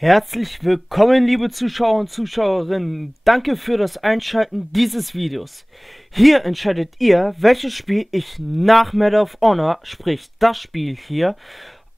Herzlich willkommen, liebe Zuschauer und Zuschauerinnen. Danke für das Einschalten dieses Videos. Hier entscheidet ihr, welches Spiel ich nach Medal of Honor, sprich das Spiel hier,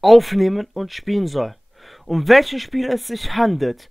aufnehmen und spielen soll. Um welches Spiel es sich handelt,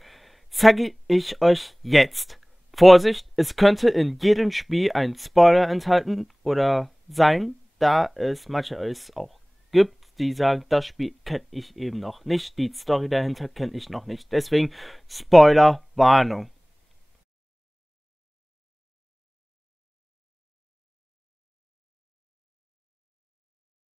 zeige ich euch jetzt. Vorsicht, es könnte in jedem Spiel ein Spoiler enthalten oder sein, da es manche es auch gibt die sagen, das Spiel kenne ich eben noch nicht, die Story dahinter kenne ich noch nicht. Deswegen Spoiler Warnung.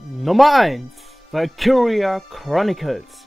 Nummer 1 Valkyria Chronicles.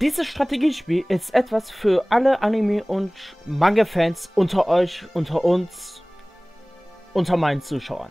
Dieses Strategiespiel ist etwas für alle Anime- und Manga-Fans unter euch, unter uns, unter meinen Zuschauern.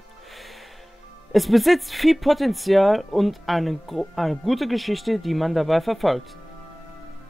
Es besitzt viel Potenzial und eine, eine gute Geschichte, die man dabei verfolgt.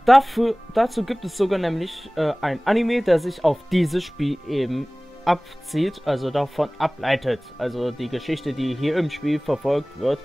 Dafür, dazu gibt es sogar nämlich äh, ein Anime, der sich auf dieses Spiel eben abzieht, also davon ableitet. Also die Geschichte, die hier im Spiel verfolgt wird,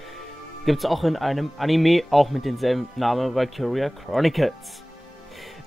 gibt es auch in einem Anime, auch mit demselben Namen Valkyria Chronicles.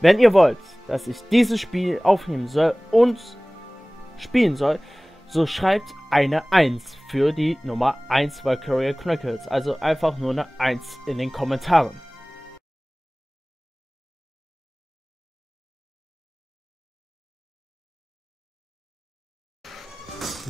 Wenn ihr wollt, dass ich dieses Spiel aufnehmen soll und spielen soll, so schreibt eine 1 für die Nummer 1 Valkyria Chronicles. Also einfach nur eine 1 in den Kommentaren.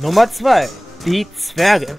Nummer 2. Die Zwerge.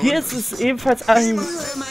Hier ist es ebenfalls ein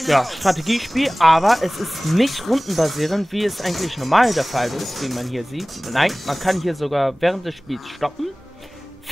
ja, Strategiespiel, aber es ist nicht rundenbasierend, wie es eigentlich normal der Fall ist, wie man hier sieht. Nein, man kann hier sogar während des Spiels stoppen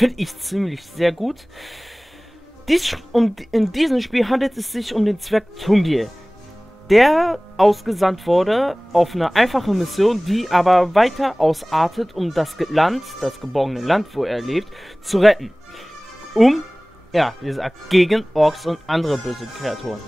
Finde ich ziemlich sehr gut. Dies, um, in diesem Spiel handelt es sich um den Zwerg Tungdil, der ausgesandt wurde auf eine einfache Mission, die aber weiter ausartet, um das Land, das geborgene Land, wo er lebt, zu retten. Um, ja, wie gesagt, gegen Orks und andere böse Kreaturen.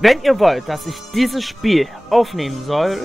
Wenn ihr wollt, dass ich dieses Spiel aufnehmen soll,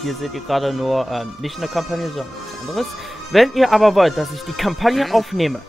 hier seht ihr gerade nur ähm, nicht eine Kampagne, sondern was anderes, wenn ihr aber wollt, dass ich die Kampagne mhm. aufnehme,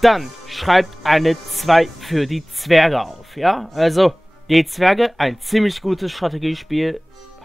dann schreibt eine 2 für die Zwerge auf, ja? Also, die Zwerge, ein ziemlich gutes Strategiespiel,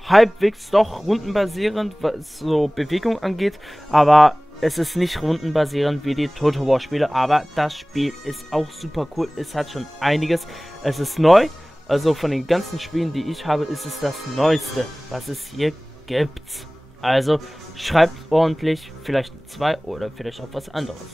halbwegs doch rundenbasierend, was so Bewegung angeht, aber es ist nicht rundenbasierend wie die Total War Spiele, aber das Spiel ist auch super cool, es hat schon einiges, es ist neu, also von den ganzen Spielen, die ich habe, ist es das Neueste, was es hier gibt. Also schreibt ordentlich, vielleicht zwei oder vielleicht auch was anderes.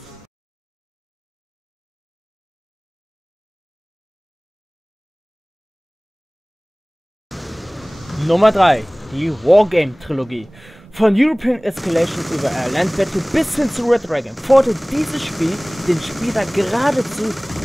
Nummer 3, die Wargame-Trilogie. Von European Escalation über Airland Battle bis hin zu Red Dragon fordert dieses Spiel den Spieler geradezu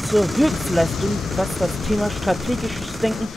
zur Höchstleistung, was das Thema strategisches Denken,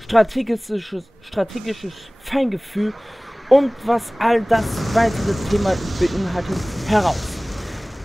strategisches, strategisches Feingefühl und was all das weitere Thema beinhaltet, heraus.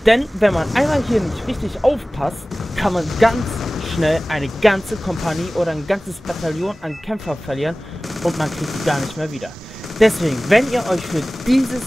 Denn wenn man einmal hier nicht richtig aufpasst, kann man ganz schnell eine ganze Kompanie oder ein ganzes Bataillon an Kämpfer verlieren und man kriegt sie gar nicht mehr wieder. Deswegen, wenn ihr euch für dieses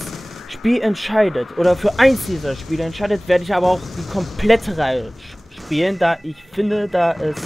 Spiel entscheidet oder für eins dieser Spiele entscheidet, werde ich aber auch die komplette Reihe spielen, da ich finde, da es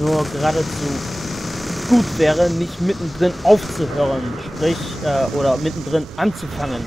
nur geradezu gut wäre, nicht mittendrin aufzuhören, sprich, äh, oder mittendrin anzufangen.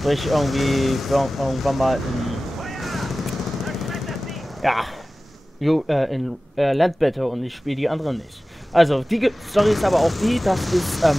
Sprich, irgendwie irgendwann mal in, ja, äh, in äh, Landbattle und ich spiele die anderen nicht. Also, die Story ist aber auch die, dass es, ähm,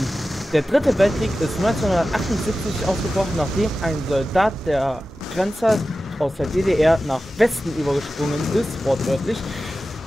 der dritte Weltkrieg ist 1978 ausgebrochen, nachdem ein Soldat der Grenzer aus der DDR nach Westen übergesprungen ist, wortwörtlich,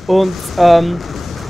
und ähm,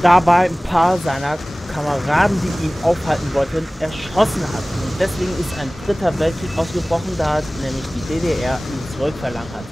dabei ein paar seiner Kameraden, die ihn aufhalten wollten, erschossen hat. Und deswegen ist ein dritter Weltkrieg ausgebrochen, da nämlich die DDR ihn zurückverlangt hat.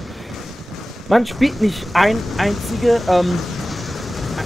Man spielt nicht ein einzige, ähm,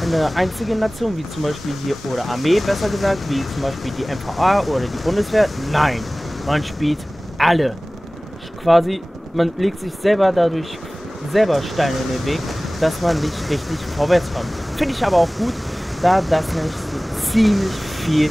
eine einzige Nation, wie zum Beispiel hier, oder Armee besser gesagt, wie zum Beispiel die MVA oder die Bundeswehr. Nein, man spielt alle. Quasi, man legt sich selber dadurch selber Steine in den Weg, dass man nicht richtig vorwärts kommt. Finde ich aber auch gut, da das nämlich so ziemlich viel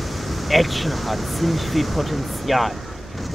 Action hat, ziemlich viel Potenzial.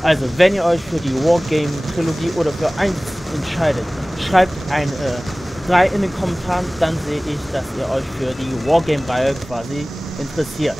Also, wenn ihr euch für die Wargame-Trilogie oder für eins entscheidet, schreibt ein äh, 3 in den Kommentaren, dann sehe ich, dass ihr euch für die Wargame-Reihe quasi interessiert.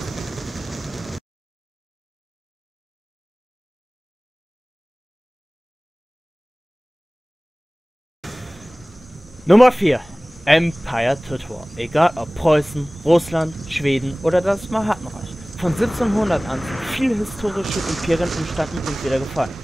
Nummer 4 Empire Tour. Egal ob Preußen, Russland, Schweden oder das Mahatmenreich. Von 1700 an sind viele historische Imperien entstanden und wieder gefallen.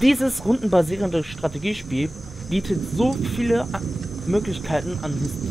Dieses rundenbasierende Strategiespiel bietet so viele Möglichkeiten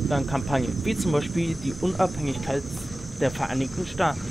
an Kampagnen, wie zum Beispiel die Unabhängigkeit der Vereinigten Staaten,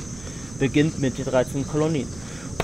beginnt mit den 13 Kolonien.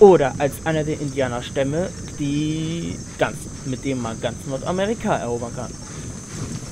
Oder als einer der Indianerstämme, die ganz, mit dem man ganz Nordamerika erobern kann.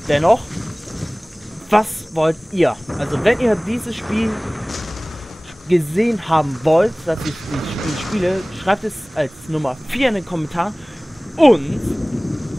Dennoch, was wollt ihr? Also wenn ihr dieses Spiel gesehen haben wollt, dass ich das Spiel spiele, schreibt es als Nummer 4 in den Kommentaren. Und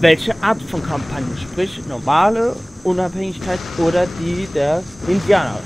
welche Art von Kampagne, sprich normale Unabhängigkeit oder die der Indianer,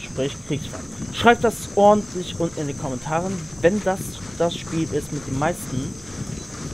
sprich Kriegsfall. Schreibt das ordentlich unten in den Kommentaren. Wenn das das Spiel ist mit den meisten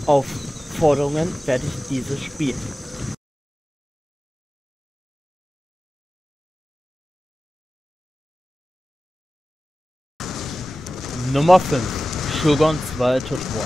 Aufforderungen, werde ich dieses spielen. Nummer 5. Shogun 2 Total War.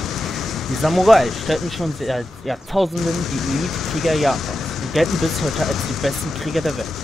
Die Samurai stellten schon seit Jahrtausenden die Elite-Krieger Japans und gelten bis heute als die besten Krieger der Welt.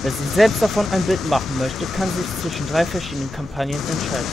Wer sich selbst davon ein Bild machen möchte, kann sich zwischen drei verschiedenen Kampagnen entscheiden.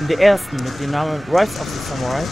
In der ersten mit dem Namen Rise of the Samurai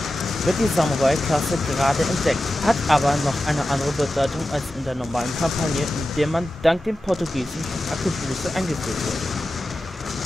wird die Samurai-Klasse gerade entdeckt, hat aber noch eine andere Bedeutung als in der normalen Kampagne, in der man dank dem Portugiesen Akebuse eingeführt wurde.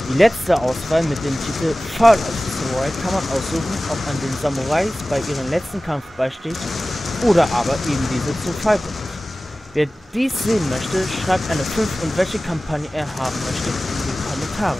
Die letzte Auswahl mit dem Titel Fall of the Samurai kann man aussuchen, ob man den Samurais bei ihrem letzten Kampf beisteht oder aber eben diese zu Fall bringt. Wer dies sehen möchte, schreibt eine 5 und welche Kampagne er haben möchte in die Kommentare.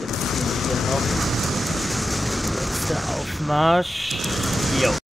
Jetzt sehen wir noch letzter Aufmarsch. Jo.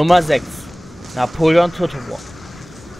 Nummer 6. Napoleon Total War.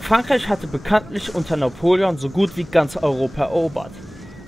Frankreich hatte bekanntlich unter Napoleon so gut wie ganz Europa erobert.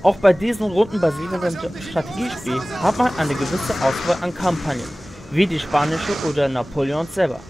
Auch bei diesem rundenbasierenden Strategiespiel hat man eine gewisse Auswahl an Kampagnen, wie die spanische oder Napoleon selber.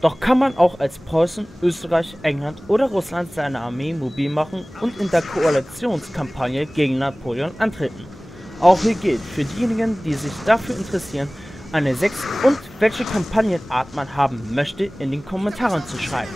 Doch kann man auch als Preußen, Österreich, England oder Russland seine Armee mobil machen und in der Koalitionskampagne gegen Napoleon antreten. Auch hier gilt für diejenigen, die sich dafür interessieren, eine 6 und welche Kampagnenart man haben möchte, in den Kommentaren zu schreiben.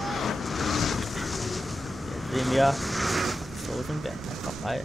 Hier sehen wir, so sind wir einfach mal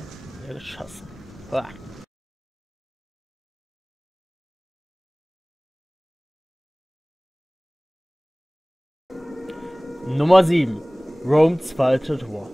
geschossen. Uah. Nummer 7. Rome zweite Tor.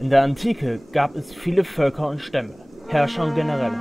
In der Antike gab es viele Völker und Stämme, Herrscher und Generäle.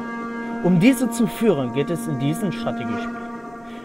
Um diese zu führen, geht es in diesem Strategiespiel.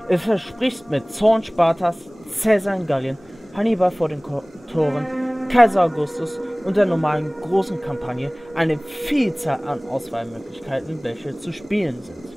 Es verspricht mit Zorn Spartas, Caesar in Gallien, Hannibal vor den Toren, Kaiser Augustus und der normalen großen Kampagne eine Vielzahl an Auswahlmöglichkeiten, welche zu spielen sind.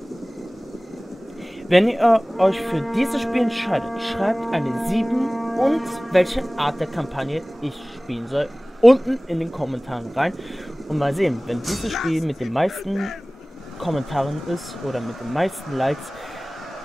Wenn ihr euch für dieses Spiel entscheidet, schreibt eine 7 und welche Art der Kampagne ich spielen soll unten in den Kommentaren rein und mal sehen, wenn dieses Spiel mit den meisten Kommentaren ist oder mit den meisten Likes,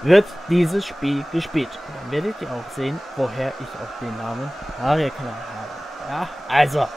wird dieses Spiel gespielt. Und dann werdet ihr auch sehen, woher ich auch den Namen Mario-Kanal habe. Ja, also,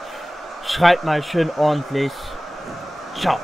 schreibt mal schön ordentlich. Ciao.